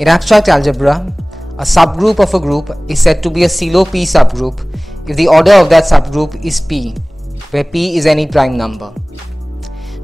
In abstract algebra, a subgroup of a group is said to be a Sylow P subgroup if the order of that subgroup is P, where P is any prime number.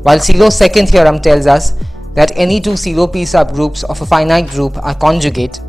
While Sylow's second theorem tells us that any two Sylow P subgroups of a finite group are conjugate,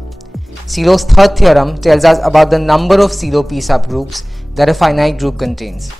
Sylow's third theorem tells us about the number of Sylow P subgroups that a finite group contains.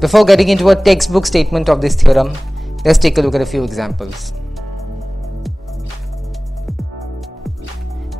Before getting into a textbook statement of this theorem, let's take a look at a few examples.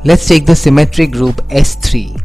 Let's take the symmetric group S3.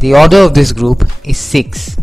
The order of this group is 6.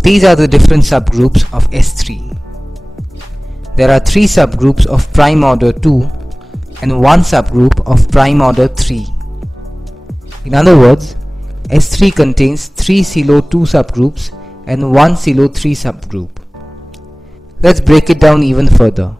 These are the different subgroups of S3. There are 3 subgroups of prime order 2 and 1 subgroup of prime order 3. In other words, S3 contains 3 Sylow 2 subgroups and 1 Sylow 3 subgroup. Let's break it down even further.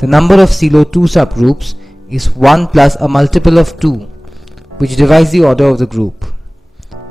The number of Sylow 2 subgroups is 1 plus a multiple of 2 which divides the order of the group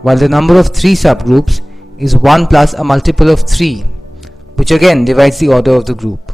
while the number of 3 subgroups is 1 plus a multiple of 3 which again divides the order of the group.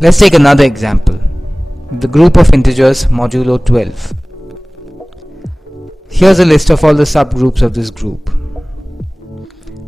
Let's take another example the group of integers modulo 12. Here's a list of all the subgroups of this group.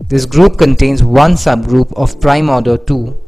This group contains one subgroup of prime order 2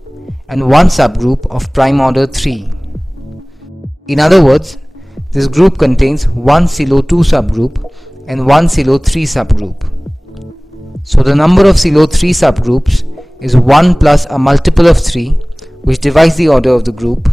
and one subgroup of prime order 3. In other words, this group contains one Sylow 2 subgroup and one Sylow 3 subgroup. So the number of Sylow 3 subgroups is 1 plus a multiple of 3 which divides the order of the group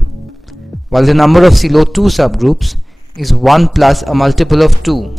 while the number of Sylow 2 subgroups is 1 plus a multiple of 2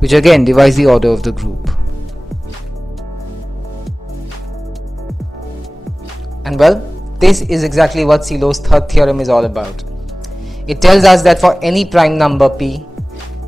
which again divides the order of the group. And well, this is exactly what Sylow's third theorem is all about. It tells us that for any prime number p,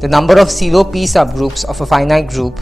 the number of Sylow p subgroups of a finite group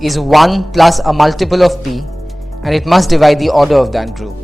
is 1 plus a multiple of p and it must divide the order of that group.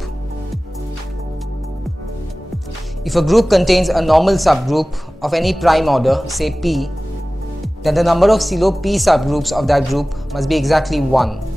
If a group contains a normal subgroup of any prime order, say p, then the number of Sylow p subgroups of that group must be exactly 1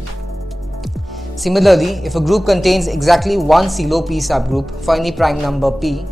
Similarly, if a group contains exactly one Sylow P subgroup for any prime number P,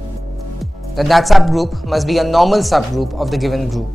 then that subgroup must be a normal subgroup of the given group.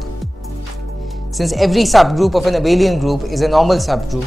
Since every subgroup of an abelian group is a normal subgroup,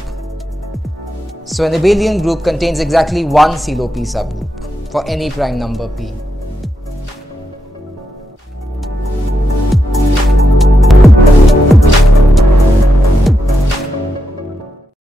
so an abelian group contains exactly one Sylow P subgroup for any prime number P.